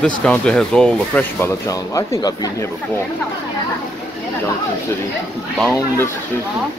This counter has all the fresh balachaung. I think I've been here before. Junction City. Boundless Seafood.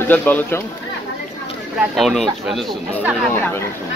Is that balachaung? Oh no, it's venison. No, we don't want venison. No,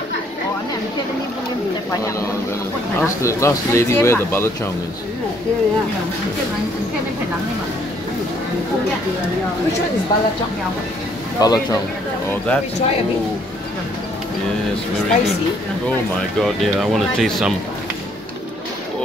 no, venison. Ask the, ask the lady where the balachaung is. Which one is balachaung? Balachaung. Oh, that's. Try a. Oh. Yes, very Spicy. good. Oh my god, yeah, I want to taste some.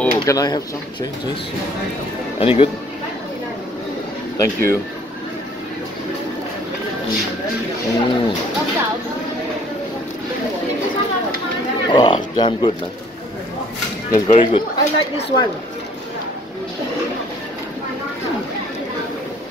Oh, can I have some? Taste, taste. Any good? Thank you. Mm. Oh, it's damn good, man. It's very good. I like this one.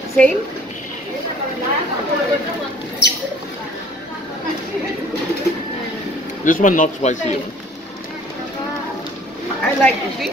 Same? This one not spicy. huh? I like you see?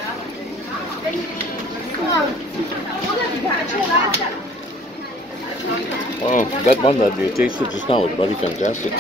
Oh, that one that you tasted just now was very fantastic.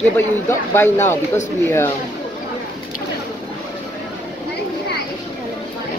Yeah, but you don't buy now because we uh,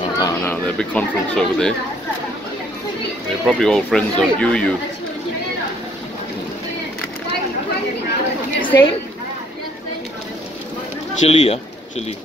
Oh, no, no, there's a big conference over there. They're probably all friends of you, you. same Chili, yeah? Chili.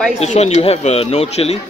Spicy. This one you have uh, no chili?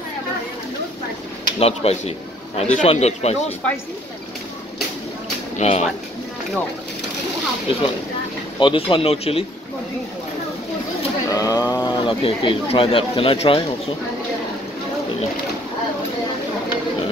Not spicy. Uh, this one got spicy. No spicy. Ah, No. this one. Oh, this one no chili? Ah, okay, okay. Try that. Can I try also? Yeah.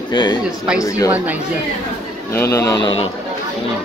Okay. The spicy one nicer. No, no, no, no, no. Mm.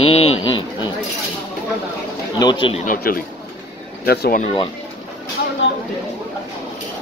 Mm, mm, mm. No chili, no chili. That's the one we want.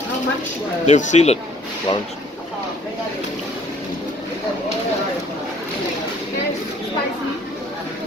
How much? Uh, They'll seal it, Lawrence.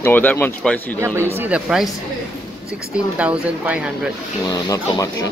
Oh, that one's spicy. yeah, No, but no, you no. see the price? 16,500. No, not so much. Huh?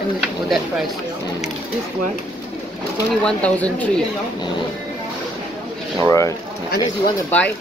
And for that price. Mm, This one, it's only 1,003. mm. All right. Unless you want to buy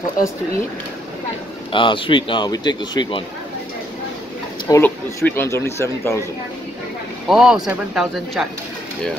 for us to eat. Ah, sweet. Ah, we take the sweet one. Oh, look, the sweet one's only 7,000. Oh, 7,000 kyat. Yeah.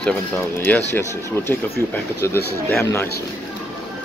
7,000. Yes, yes, yes. We'll take a few packets of this. It's damn nice.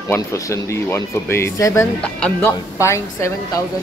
One for Cindy, one for Babe. Seven. I'm not buying 7,000.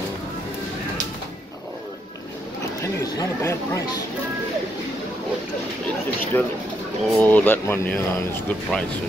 Anyway, it's not a bad price. It's good. Oh, that one, yeah, it's a good price. yeah.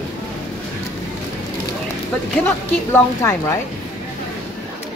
But you cannot keep long time, right?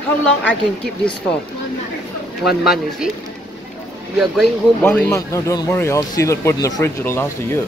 How long I can keep this for? One month, you see? We are going home One month. No, don't worry. I'll seal it, put in the fridge. It'll last a year.